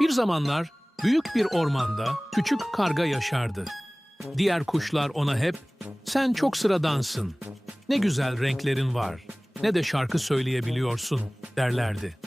Bir zamanlar büyük bir ormanda küçük karga yaşardı. Diğer kuşlar ona hep "Sen çok sıradansın. Ne güzel renklerin var. Ne de şarkı söyleyebiliyorsun." derlerdi.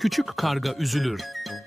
Küçük karga üzülür.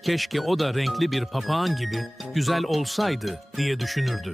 Keşke o da renkli bir papağan gibi güzel olsaydı diye düşünürdü.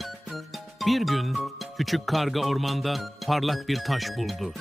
Bir gün küçük karga ormanda parlak bir taş buldu.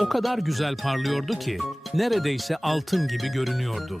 O kadar güzel parlıyordu ki neredeyse altın gibi görünüyordu.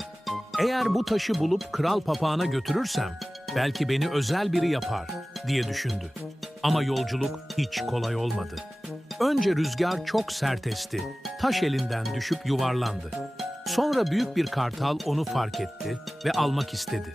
Eğer bu taşı bulup kral papağana götürürsem belki beni özel biri yapar diye düşündü. Ama yolculuk hiç kolay olmadı. Önce rüzgar çok sert esti. Taş elinden düşüp yuvarlandı. Sonra büyük bir kartal onu fark etti ve almak istedi.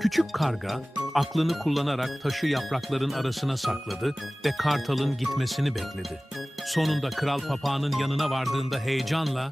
Küçük karga aklını kullanarak taşı yaprakların arasına sakladı ve kartalın gitmesini bekledi. Sonunda kral papağanın yanına vardığında heyecanla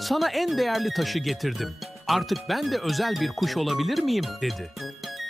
"Sana en değerli taşı getirdim. Artık ben de özel bir kuş olabilir miyim?" dedi.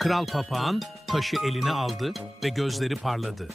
Kral papağan taşı eline aldı ve gözleri parladı.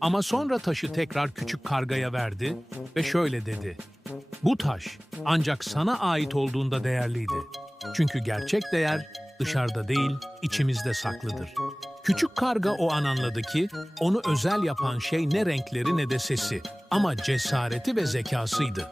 Ama sonra taşı tekrar küçük kargaya verdi ve şöyle dedi: "Bu taş ancak sana ait olduğunda değerliydi. Çünkü gerçek değer dışarıda değil, içimizde saklıdır. Küçük karga o an anladı ki onu özel yapan şey ne renkleri ne de sesi ama cesareti ve zekasıydı.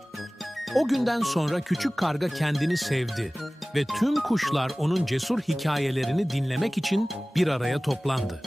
O günden sonra küçük karga kendini sevdi ve tüm kuşlar onun cesur hikayelerini dinlemek için bir araya toplandı.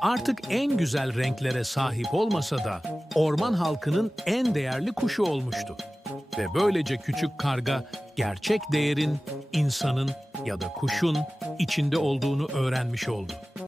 Artık en güzel renklere sahip olmasa da orman halkının en değerli kuşu olmuştu. Ve böylece küçük karga gerçek değerin insanın ya da kuşun içinde olduğunu öğrenmiş oldu.